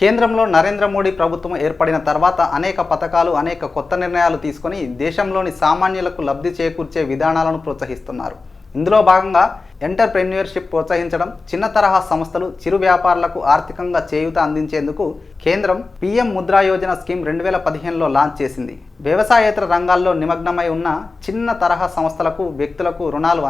కేంద్రంలో నరేంద్ర మోడీ ప్రభుత్వం ఏర్పడిన తర్వాత అనేక పథకాలు అనేక కొత్త నిర్ణయాలు తీసుకొని దేశంలోని సామాన్యులకు లబ్ధి చేకూర్చే విధానాలను ప్రోత్సహిస్తున్నారు. ఇందులో భాగంగా ఎంటర్ప్రెన్యూర్షిప్ ప్రోత్సహించడం చిన్న తరహా సంస్థలు చిరు వ్యాపారులకు ఆర్థికంగా చేయూత అందించేందుకు కేంద్రం పీఎం ముద్రా యోజన స్కీమ్ రెండు వేల పదిహేనులో లాంచ్ చేసింది. వ్యవసాయేతర రంగాల్లో నిమగ్నమై ఉన్న చిన్న తరహా సంస్థలకు వ్యక్తులకు రుణాలు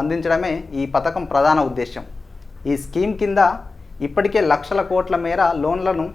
అందించడమే ఈ పథకం ప్రధాన ఉద్దేశం ఈ స్కీమ్ కింద ఇప్పటికే లక్షల కోట్ల మేర లోన్లను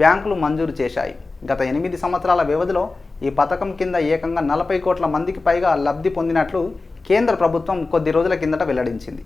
బ్యాంకులు మంజూరు చేశాయి. గత ఎనిమిది సంవత్సరాల వ్యవధిలో ఈ పథకం కింద ఏకంగా నలభై కోట్ల మందికి పైగా లబ్ధి పొందినట్లు కేంద్ర ప్రభుత్వం కొద్ది రోజుల కిందట వెల్లడించింది.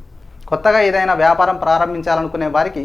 కొత్తగా ఏదైనా వ్యాపారం ప్రారంభించాలనుకునే వారికి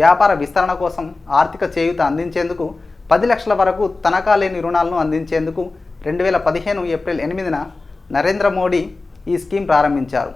వ్యాపార విస్తరణ కోసం ఆర్థిక చేయూత అందించేందుకు పది లక్షల వరకు తనఖా లేని రుణాలను అందించేందుకు రెండు వేల పదిహేను ఏప్రిల్ ఎనిమిదిన నరేంద్ర మోడీ ఈ స్కీమ్ ప్రారంభించారు.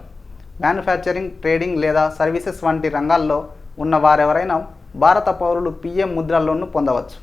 మ్యానుఫ్యాక్చరింగ్ ట్రేడింగ్ లేదా సర్వీసెస్ వంటి రంగాల్లో ఉన్న వారెవరైనా భారత పౌరులు పిఎం ముద్ర లోన్ను పొందవచ్చు.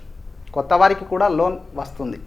కొత్త వారికి కూడా లోన్ వస్తుంది.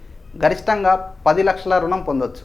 గరిష్టంగా పది లక్షల రుణం పొందవచ్చు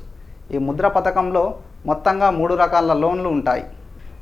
ఈ ముద్ర పథకంలో మొత్తంగా మూడు రకాల లోన్లు ఉంటాయి.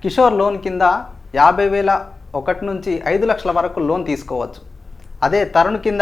కిషోర్ లోన్ కింద యాభై వేల ఒకటి నుంచి ఐదు లక్షల వరకు లోన్ తీసుకోవచ్చు. అదే తరుణ్ కింద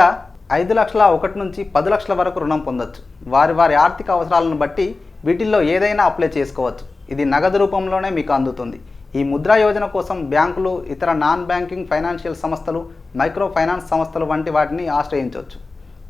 ఐదు లక్షల ఒకటి నుంచి పది లక్షల వరకు రుణం పొందొచ్చు. వారి వారి ఆర్థిక అవసరాలను బట్టి వీటిల్లో ఏదైనా అప్లై చేసుకోవచ్చు. ఇది నగదు రూపంలోనే మీకు అందుతుంది. ఈ ముద్రా యోజన కోసం బ్యాంకులు ఇతర నాన్ బ్యాంకింగ్ ఫైనాన్షియల్ సంస్థలు మైక్రో ఫైనాన్స్ సంస్థలు వంటి వాటిని ఆశ్రయించవచ్చు.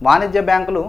వాణిజ్య బ్యాంకులు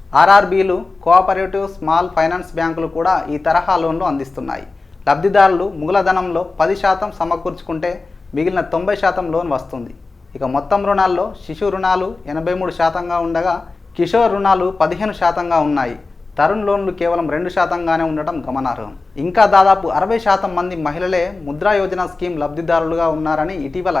ఆర్ఆర్బీలు కోఆపరేటివ్ స్మాల్ ఫైనాన్స్ బ్యాంకులు కూడా ఈ తరహా లోన్లు అందిస్తున్నాయి. లబ్ధిదారులు మూలధనంలో పది శాతం సమకూర్చుకుంటే మిగిలిన తొంభై శాతం లోన్ వస్తుంది. ఇక మొత్తం రుణాల్లో శిశు రుణాలు ఎనభై మూడు శాతంగా ఉండగా కిషోర్ రుణాలు పదిహేను శాతంగా ఉన్నాయి. తరుణ్ లోన్లు కేవలం రెండు శాతంగానే ఉండటం గమనార్హం. ఇంకా దాదాపు అరవై శాతం మంది మహిళలే ముద్రా యోజన స్కీమ్ లబ్ధిదారులుగా ఉన్నారని ఇటీవల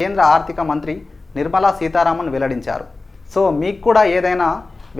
కేంద్ర ఆర్థిక మంత్రి నిర్మలా సీతారామన్ వెల్లడించారు. సో మీకు కూడా ఏదైనా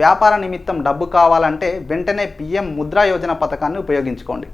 వ్యాపార నిమిత్తం డబ్బు కావాలంటే వెంటనే పిఎం ముద్రా యోజన పథకాన్ని ఉపయోగించుకోండి.